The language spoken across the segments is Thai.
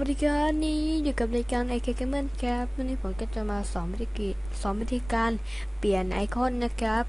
วัสดีครับนี่อยู่กับรายการ IK Gamer ครับวันนี้ผมก็จะมาสอนวิธีกิสอนวิธีการเปลี่ยนไอคอนนะครับ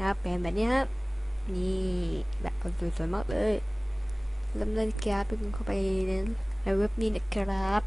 นะเปลี่ยนแบบนี้ครับนี่แบบสวยๆมากเลยเริ่มเล่นครับไปเข้าไปในในเว็บนี้นะครับ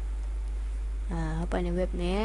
อ่าเข้าไปในเว็บเนี้ย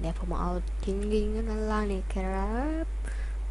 เดี๋ยวผมเอาทิ้งลิงก์ด้านล่างนี่ครับ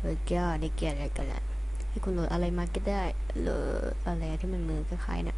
แล้วก็ในเกียรอะไรกันละให้คุณโหลดอะไรมาก็ได้โหลดอะไรที่มันมือคล้ายๆเนี่ย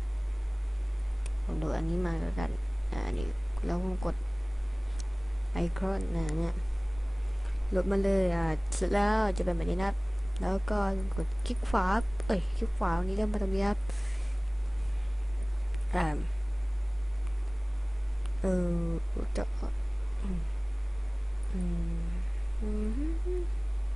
ผมดูอันนี้มาแล้วกันอ่านี่แล้วผมกดไอคอนนะเนี่ยลดมาเลยอ่าเสร็จแล้วจะเป็นแบบนี้นะแล้วก็กดคลิกขวาเอ้ยคลิกขวาตรงนี้เริ่มมาตรงนี้ครับอ่าเออจะ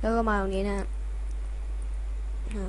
แล้วก็มาตรงนี้นะครับอะ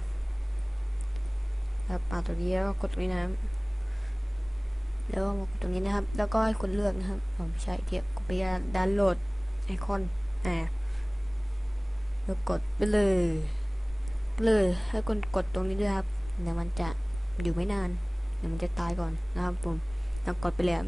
แล้วมาตรงนี้แล้วก็กดตรงนี้นะ แล้วก็มากดตรงนี้นะครับ แล้วก็ให้คุณเลือกนะครับผมใช้เทียบกดไปดาวน์โหลดไอคอนอ่าแล้วกดไปเลยเลยให้คุณกดตรงนี้ด้วยครับเดี๋ยวมันจะอยู่ไม่นานเดี๋ยวมันจะตายก่อนนะครับผมแล้วกดไปแล้ว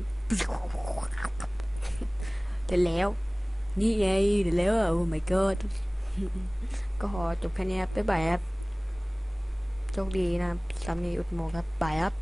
เสร็จแล้ว นี่ไงเสร็จแล้วโอ้ my god ก็ขอจบแค่นี้ครับบ๊ายบายครับโชคดีนะครับสำนีอุดโมงครับบายครับ